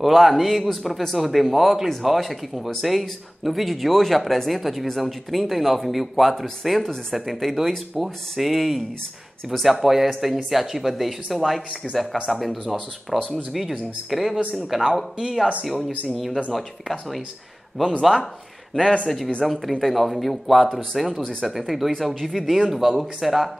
Olá amigos, professor Demócles Rocha aqui com vocês. No vídeo de hoje apresento a divisão de 39.472 por 6. Se você apoia esta iniciativa, deixe o seu like. Se quiser ficar sabendo dos nossos próximos vídeos, inscreva-se no canal e acione o sininho das notificações. Vamos lá? Nessa divisão, 39.472 é o dividendo, o valor que será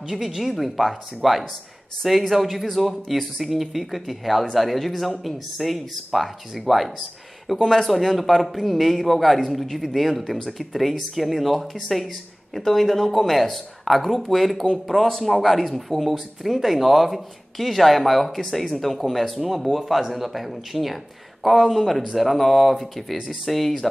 dividido em partes iguais. 6 é o divisor. Isso significa que realizarei a divisão em 6 partes iguais. Eu começo olhando para o primeiro algarismo do dividendo. Temos aqui 3, que é menor que 6. Então ainda não começo. Agrupo ele com o próximo algarismo. Formou-se 39, que já é maior que 6. Então começo numa boa fazendo a perguntinha. Qual é o número de 0 a 9, que vezes 6, dá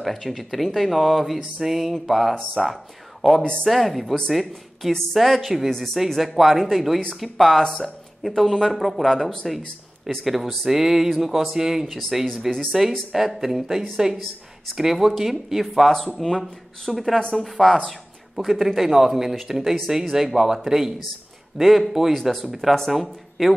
pertinho de 39, sem passar? Observe você que 7 vezes 6 é 42 que passa. Então o número procurado é o 6. Escrevo 6 no quociente. 6 vezes 6 é 36. Escrevo aqui e faço uma subtração fácil, porque 39 menos 36 é igual a 3. Depois da subtração, eu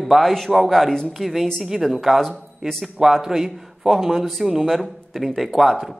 baixo o algarismo que vem em seguida, no caso, esse 4 aí, formando-se o número 34.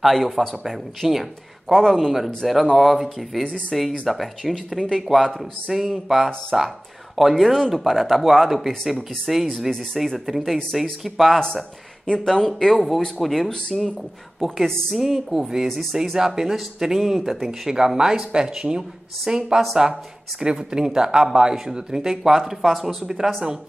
Aí eu faço a perguntinha. Qual é o número de 0 a 9, que vezes 6 dá pertinho de 34, sem passar? Olhando para a tabuada, eu percebo que 6 vezes 6 é 36 que passa. Então eu vou escolher o 5, porque 5 vezes 6 é apenas 30, tem que chegar mais pertinho sem passar. Escrevo 30 abaixo do 34 e faço uma subtração.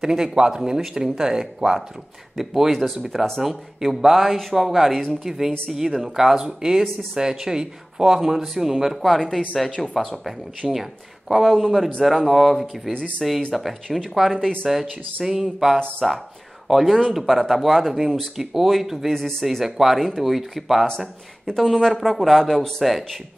34 menos 30 é 4. Depois da subtração, eu baixo o algarismo que vem em seguida, no caso, esse 7 aí, formando-se o número 47, eu faço a perguntinha. Qual é o número de 0 a 9, que vezes 6 dá pertinho de 47, sem passar? Olhando para a tabuada, vemos que 8 vezes 6 é 48 que passa, então o número procurado é o 7.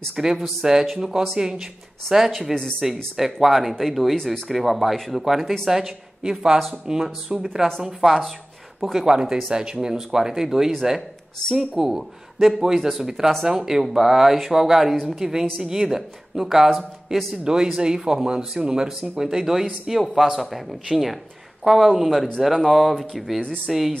Escrevo 7 no quociente. 7 vezes 6 é 42, eu escrevo abaixo do 47 e faço uma subtração fácil, porque 47 menos 42 é 5. Depois da subtração, eu baixo o algarismo que vem em seguida. No caso, esse 2 aí formando-se o número 52 e eu faço a perguntinha. Qual é o número de 0 a 9, que vezes 6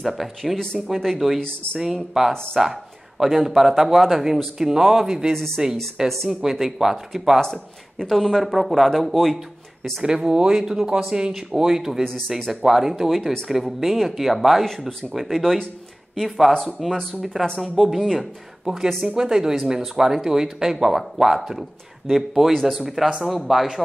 dá pertinho de 52 sem passar? Olhando para a tabuada, vemos que 9 vezes 6 é 54 que passa, então o número procurado é o 8. Escrevo 8 no quociente, 8 vezes 6 é 48, eu escrevo bem aqui abaixo do 52 e faço uma subtração bobinha, porque 52 menos 48 é igual a 4. Depois da subtração, eu baixo o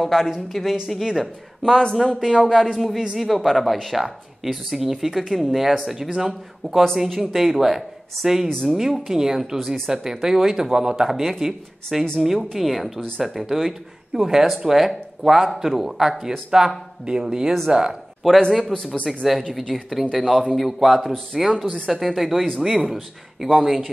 algarismo que vem em seguida, mas não tem algarismo visível para baixar. Isso significa que nessa divisão o quociente inteiro é 6.578, eu vou anotar bem aqui, 6.578, e o resto é 4. Aqui está, beleza? Por exemplo, se você quiser dividir 39.472 livros igualmente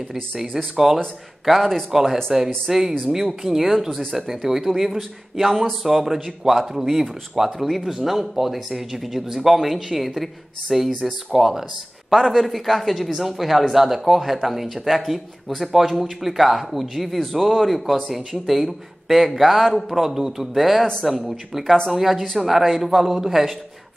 entre seis escolas, cada escola recebe 6.578 livros e há uma sobra de quatro livros. Quatro livros não podem ser divididos igualmente entre seis escolas. Para verificar que a divisão foi realizada corretamente até aqui, você pode multiplicar o divisor e o quociente inteiro, pegar o produto dessa multiplicação e adicionar a ele o valor do resto.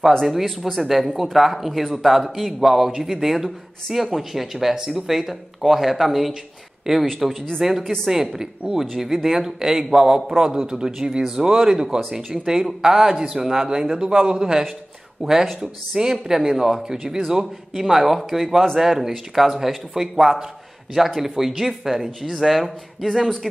Fazendo isso, você deve encontrar um resultado igual ao dividendo se a continha tiver sido feita corretamente. Eu estou te dizendo que sempre o dividendo é igual ao produto do divisor e do quociente inteiro, adicionado ainda do valor do resto. O resto sempre é menor que o divisor e maior que ou igual a zero. Neste caso, o resto foi 4. Já que ele foi diferente de zero, dizemos que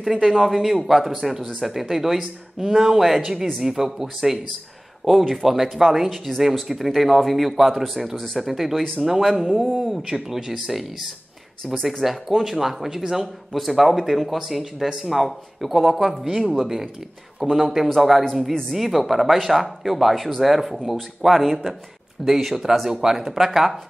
39.472 não é divisível por 6. Ou, de forma equivalente, dizemos que 39.472 não é múltiplo de 6. Se você quiser continuar com a divisão, você vai obter um quociente decimal. Eu coloco a vírgula bem aqui. Como não temos algarismo visível para baixar, eu baixo o zero, formou-se 40. Deixa eu trazer o 40 para cá.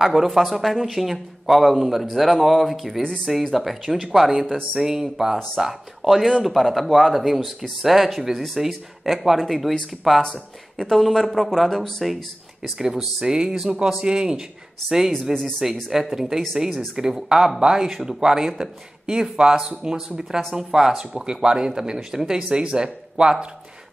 Agora eu faço uma perguntinha. Qual é o número de 0 a 9, que vezes 6 dá pertinho de 40 sem passar? Olhando para a tabuada, vemos que 7 vezes 6 é 42 que passa. Então o número procurado é o 6. Escrevo 6 no quociente. 6 vezes 6 é 36, escrevo abaixo do 40 e faço uma subtração fácil, porque 40 menos 36 é 4.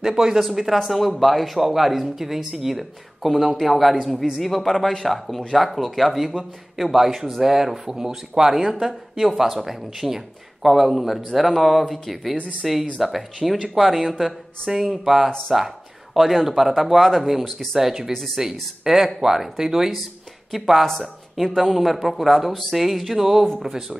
Depois da subtração, eu baixo o algarismo que vem em seguida. Como não tem algarismo visível para baixar, como já coloquei a vírgula, eu baixo zero, formou-se 40 e eu faço a perguntinha. Qual é o número de 0 a 9, que vezes 6 dá pertinho de 40, sem passar? Olhando para a tabuada, vemos que 7 vezes 6 é 42, que passa. Então, o número procurado é o 6 de novo, professor.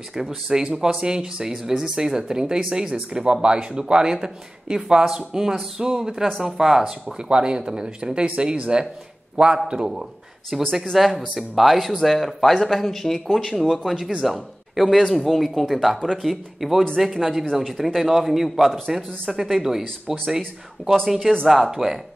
Escrevo 6 no quociente. 6 vezes 6 é 36. Eu escrevo abaixo do 40 e faço uma subtração fácil, porque 40 menos 36 é 4. Se você quiser, você baixa o zero, faz a perguntinha e continua com a divisão. Eu mesmo vou me contentar por aqui e vou dizer que na divisão de 39.472 por 6, o quociente exato é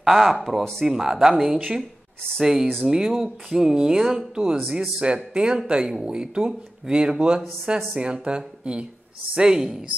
aproximadamente 6.578,66.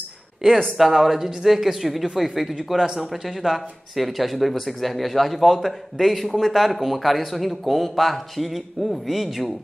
Está na hora de dizer que este vídeo foi feito de coração para te ajudar. Se ele te ajudou e você quiser me ajudar de volta, deixe um comentário com uma carinha sorrindo, compartilhe o vídeo.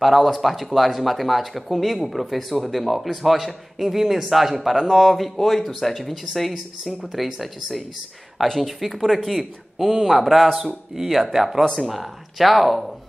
Para aulas particulares de matemática comigo, professor Demócles Rocha, envie mensagem para 987265376. A gente fica por aqui. Um abraço e até a próxima. Tchau!